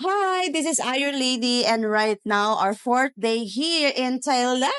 Hi, this is Iron Lady, and right now, our fourth day here in Thailand.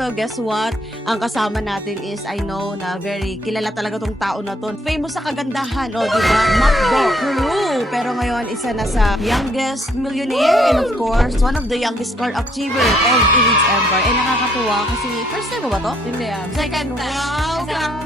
So, guess what? Ang kasama natin is, I know na very kilala talaga tong tao na to. Famous sa kagandahan, oh, di ba? Macdo Peru. Pero ngayon, isa na sa youngest millionaire and of course, one of the youngest card achiever of Elite Empire. Eh, nakakatuwa kasi first time ba to? Hindi ah. Second Wow! grabe.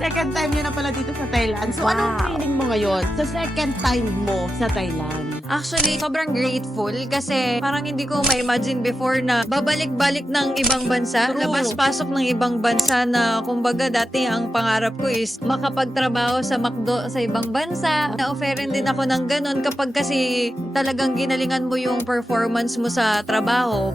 Second time nyo na pala dito sa Thailand. So, anong Wow. feeling mo ngayon sa second time mo sa Thailand? Actually, sobrang grateful kasi parang hindi ko ma-imagine before na babalik-balik ng ibang bansa, True. labas-pasok ng ibang bansa na kumbaga dati ang pangarap ko is makapagtrabaho sa McDo sa ibang bansa. Na-offerin din ako ng ganun kapag kasi talagang ginalingan mo yung performance mo sa trabaho.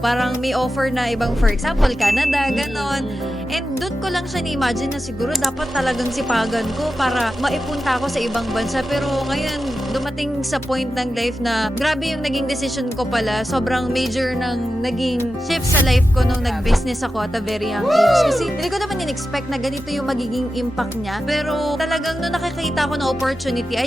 Parang may offer na ibang, for example, Canada, ganon. And doon ko lang siya ni-imagine na siguro dapat talagang sipagan ko para maipunta ako sa ibang bansa. Pero ngayon, dumating sa point ng life na grabe yung naging decision ko pala. Sobrang major ng naging shift sa life ko nung nag-business ako at a very young age. Kasi hindi ko naman in-expect na ganito yung magiging impact niya. Pero talagang nung nakikita ko na opportunity, I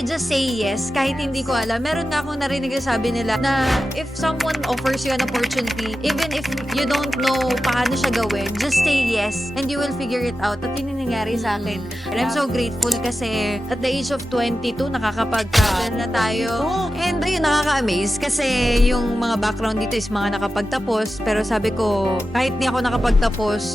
just say yes kahit hindi ko alam. Meron nga akong narinig na sabi nila na if someone offers you an opportunity, even if you don't know paano siya gawin, just say yes and you will figure it out. At yun yung nangyari sa akin. And I'm so grateful kasi at the age of 22, nakakapag-travel na tayo. And ayun, nakaka-amaze kasi yung mga background dito is mga nakapagtapos. Pero sabi ko, kahit di ako nakapagtapos,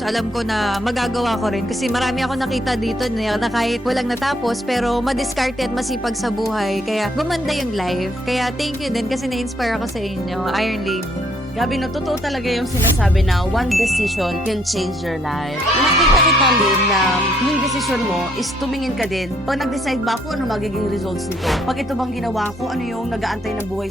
alam ko na magagawa ko rin. Kasi marami ako nakita dito na, na kahit walang natapos, pero madiskarte at masipag sa buhay. Kaya gumanda yung life. Kaya thank you din kasi na-inspire ako sa inyo, Iron Lady. Gabi, no, totoo talaga yung sinasabi na one decision can change your life. Nakita kita, Lynn, na yung decision mo is tumingin ka din. Pag nag-decide ba ako ano magiging results nito? Pag ito bang ginawa ko, ano yung nag-aantay ng buhay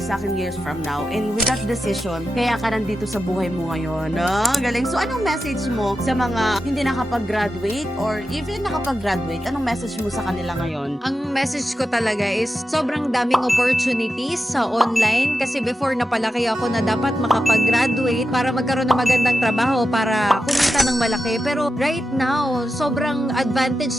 sa akin years from now? And with that decision, kaya ka nandito sa buhay mo ngayon. Ah, galing. So, anong message mo sa mga hindi nakapag-graduate or even nakapag-graduate? Anong message mo sa kanila ngayon? Ang message ko talaga is sobrang daming opportunities sa online kasi before napalaki ako na dapat makapag-graduate para magkaroon ng magandang trabaho para kumita ng malaki. Pero right now, sobrang advantage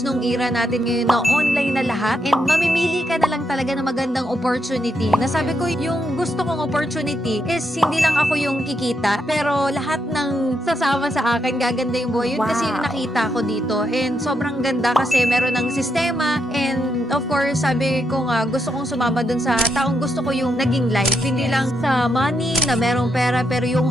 nung era natin ngayon na online na lahat and mamimili ka na lang talaga ng magandang opportunity. Nasabi ko yung gusto kong opportunity is hindi lang ako yung kikita pero lahat ng sasama sa akin gaganda yung buhay. Yun kasi yung Wow. nakita ko dito and sobrang ganda kasi meron ng sistema and of course sabi ko nga gusto kong sumama dun sa taong gusto ko yung naging life hindi lang sa money na merong pera pero yung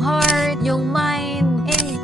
heart yung mind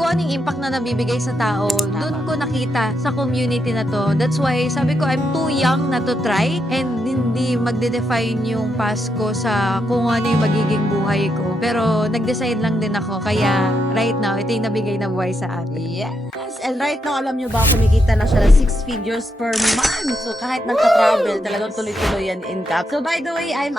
kung anong impact na nabibigay sa tao dun ko nakita sa community na to that's why sabi ko I'm too young na to try and hindi magde-define yung past ko sa kung ano yung magiging buhay ko pero nag-decide lang din ako kaya right now ito yung nabigay na buhay sa atin Yes! And right now, alam nyo ba, kumikita na siya ng 6 figures per month. So, kahit nagka-travel, talagang tuloy-tuloy yan income. So, by the way, I'm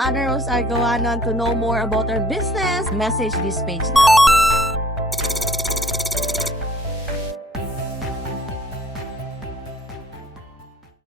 Ana Rose Argawanon. To know more about our business, message this page now.